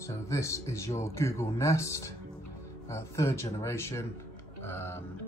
So this is your Google Nest, uh, third generation. Um,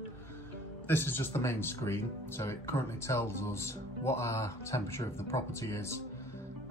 this is just the main screen, so it currently tells us what our temperature of the property is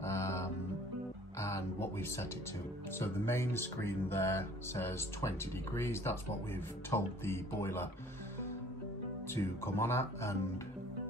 um, and what we've set it to. So the main screen there says 20 degrees, that's what we've told the boiler to come on at and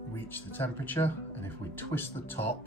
reach the temperature. And if we twist the top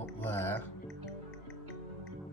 up there,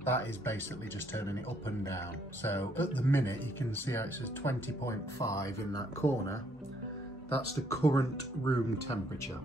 that is basically just turning it up and down. So at the minute, you can see how it says 20.5 in that corner. That's the current room temperature.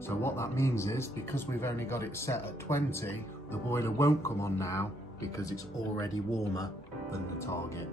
So what that means is, because we've only got it set at 20, the boiler won't come on now because it's already warmer than the target.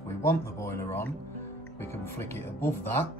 If we want the boiler on, we can flick it above that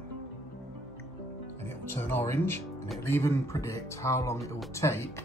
and it will turn orange and it'll even predict how long it will take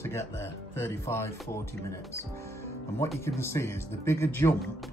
to get there 35 40 minutes. And what you can see is the bigger jump.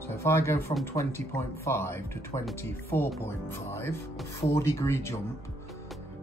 So if I go from 20.5 to 24.5 a four degree jump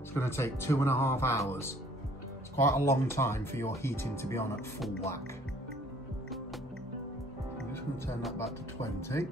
it's going to take two and a half hours. It's quite a long time for your heating to be on at full whack. I'm just going to turn that back to 20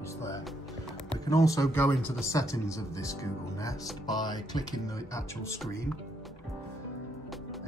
just there. We can also go into the settings of this Google Nest by clicking the actual screen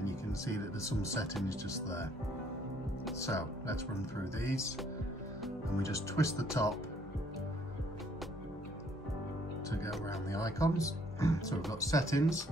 and you can see that there's some settings just there. So let's run through these and we just twist the top to go around the icons. so we've got settings,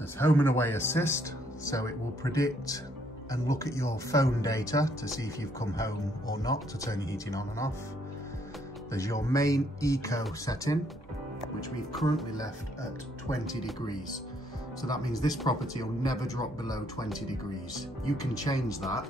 there's home and away assist, so it will predict and look at your phone data to see if you've come home or not to turn your heating on and off. There's your main eco setting, which we've currently left at 20 degrees. So that means this property will never drop below 20 degrees. You can change that,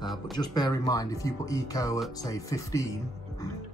uh, but just bear in mind if you put eco at say 15,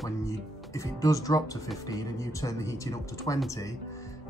when you if it does drop to 15 and you turn the heating up to 20,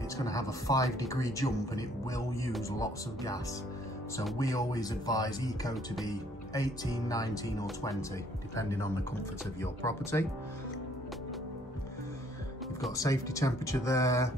it's going to have a five degree jump and it will use lots of gas. So we always advise eco to be 18, 19 or 20, depending on the comfort of your property. You've got safety temperature there,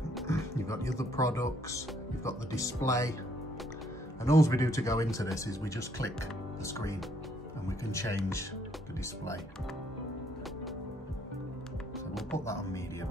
you've got the other products, you've got the display. And all we do to go into this is we just click the screen and we can change the display. So we'll put that on medium.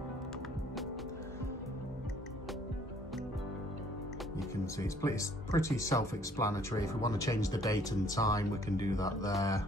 You can see it's pretty, pretty self-explanatory. If we want to change the date and time, we can do that there.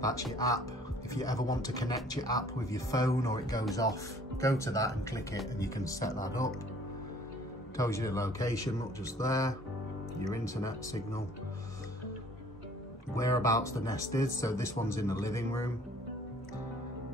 That's your app. If you ever want to connect your app with your phone or it goes off, go to that and click it and you can set that up. Tells you the location, not just there, your internet signal, whereabouts the nest is. So this one's in the living room.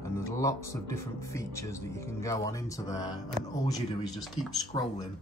And there's lots of different features that you can go on into there. And all you do is just keep scrolling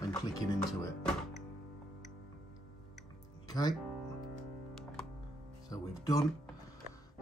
and clicking into it. Okay. So we've done.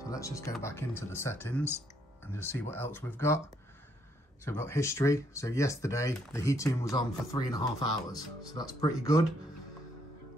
So let's just go back into the settings and just see what else we've got. So we've got history. So yesterday the heating was on for three and a half hours. So that's pretty good.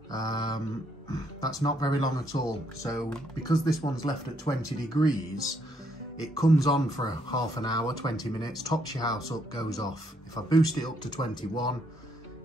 Um, that's not very long at all. So because this one's left at 20 degrees, it comes on for half an hour, 20 minutes, tops your house up, goes off. If I boost it up to 21,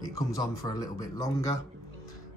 it comes on for a little bit longer.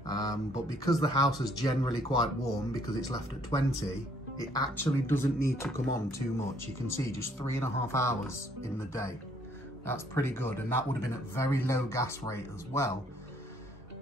Um, but because the house is generally quite warm, because it's left at 20, it actually doesn't need to come on too much. You can see just three and a half hours in the day. That's pretty good. And that would have been at very low gas rate as well.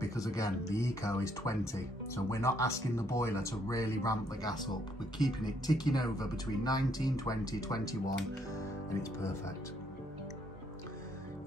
Because again, the eco is 20. So we're not asking the boiler to really ramp the gas up. We're keeping it ticking over between 19, 20, 21, and it's perfect.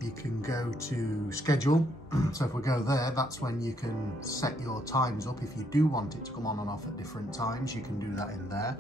You can go to schedule. so if we go there, that's when you can set your times up. If you do want it to come on and off at different times, you can do that in there.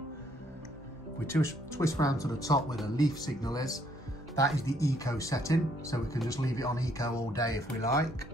We twist, around to the top where the leaf signal is. That is the eco setting. So we can just leave it on eco all day if we like.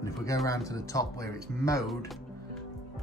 And if we go around to the top where it's mode,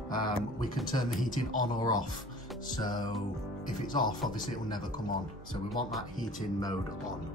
um, we can turn the heating on or off. So if it's off, obviously it will never come on. So we want that heating mode on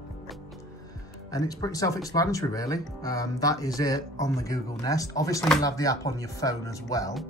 and it's pretty self-explanatory really. Um, that is it on the Google Nest. Obviously you'll have the app on your phone as well.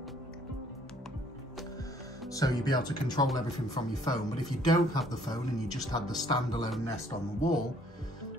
So you'll be able to control everything from your phone. But if you don't have the phone and you just had the standalone Nest on the wall,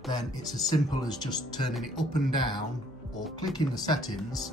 then it's as simple as just turning it up and down or clicking the settings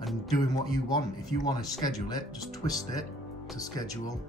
and doing what you want. If you want to schedule it, just twist it to schedule.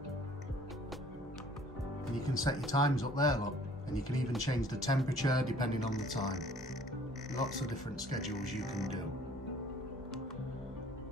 And you can set your times up there, look. And you can even change the temperature depending on the time. Lots of different schedules you can do.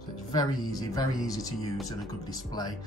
So it's very easy, very easy to use and a good display.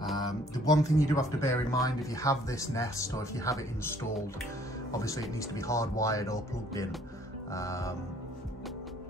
Um, the one thing you do have to bear in mind if you have this Nest or if you have it installed, obviously it needs to be hardwired or plugged in. Um,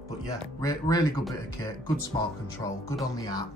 but yeah, re really good bit of kit, good smart control, good on the app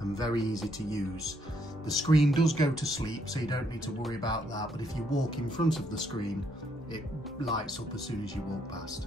and very easy to use. The screen does go to sleep, so you don't need to worry about that. But if you walk in front of the screen, it lights up as soon as you walk past.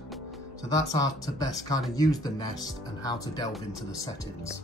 So that's how to best kind of use the Nest and how to delve into the settings.